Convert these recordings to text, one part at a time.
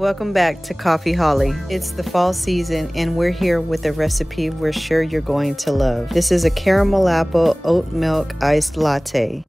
Welcome back to Coffee Holli. It's the fall season and we're here with a recipe we're sure you're going to love. This is a caramel apple oat milk iced latte.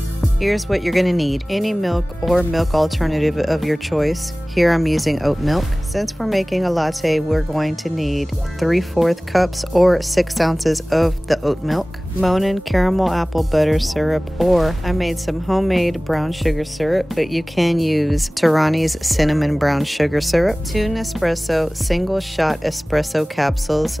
Here's what you're going to need. Any milk or milk alternative of your choice. Here I'm using oat milk. Since we're making a latte, we're going to need 3 4th cups or 6 ounces of the oat milk. Monin caramel apple butter syrup, or I made some homemade brown sugar syrup, but you can use Torani's cinnamon brown sugar syrup. Two Nespresso single shot espresso capsules.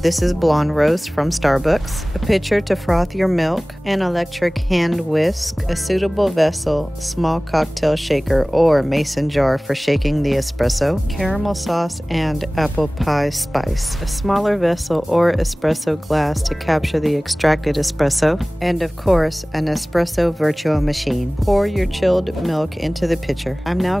This is blonde roast from Starbucks. A pitcher to froth your milk, an electric hand whisk, a suitable vessel, small cocktail shaker or mason jar for shaking the espresso, caramel sauce, and apple pie spice. A smaller vessel or espresso glass to capture the extracted espresso, and of course, an espresso Vertuo machine. Pour your chilled milk into the pitcher. I'm now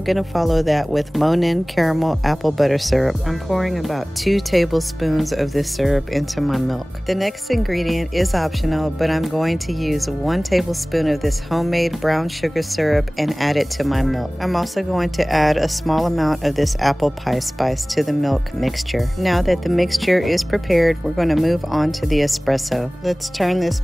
going to follow that with Monin caramel apple butter syrup. I'm pouring about two tablespoons of this syrup into my milk. The next ingredient is optional, but I'm going to use one tablespoon of this homemade brown sugar syrup and add it to my milk. I'm also going to add a small amount of this apple pie spice to the milk mixture. Now that the mixture is prepared, we're going to move on to the espresso. Let's turn this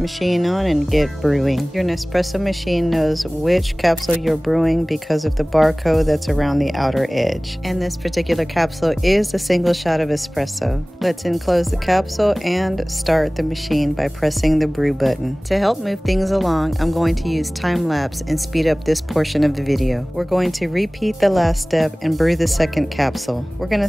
machine on and get brewing. Your Nespresso machine knows which capsule you're brewing because of the barcode that's around the outer edge. And this particular capsule is a single shot of espresso. Let's enclose the capsule and start the machine by pressing the brew button. To help move things along, I'm going to use time lapse and speed up this portion of the video. We're going to repeat the last step and brew the second capsule. We're going to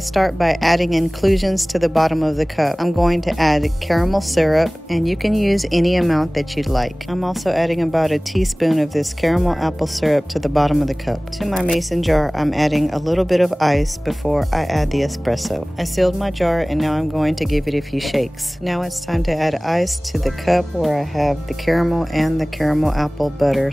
start by adding inclusions to the bottom of the cup. I'm going to add caramel syrup and you can use any amount that you'd like. I'm also adding about a teaspoon of this caramel apple syrup to the bottom of the cup. To my mason jar, I'm adding a little bit of ice before I add the espresso. I sealed my jar and now I'm going to give it a few shakes. Now it's time to add ice to the cup where I have the caramel and the caramel apple butter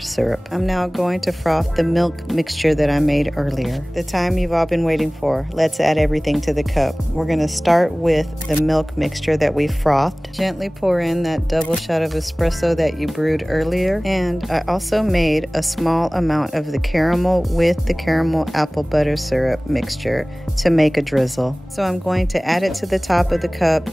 syrup. I'm now going to froth the milk mixture that I made earlier. The time you've all been waiting for. Let's add everything to the cup. We're going to start with the milk mixture that we frothed. Gently pour in that double shot of espresso that you brewed earlier. And I also made a small amount of the caramel with the caramel apple butter syrup mixture to make a drizzle. So I'm going to add it to the top of the cup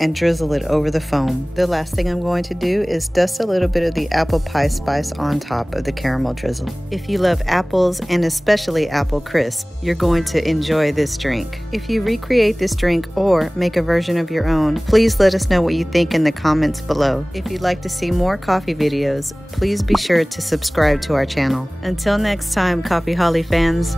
and drizzle it over the foam. The last thing I'm going to do is dust a little bit of the apple pie spice on top of the caramel drizzle. If you love apples and especially apple crisp, you're going to enjoy this drink. If you recreate this drink or make a version of your own, please let us know what you think in the comments below. If you'd like to see more coffee videos, please be sure to subscribe to our channel. Until next time, Coffee Holli fans.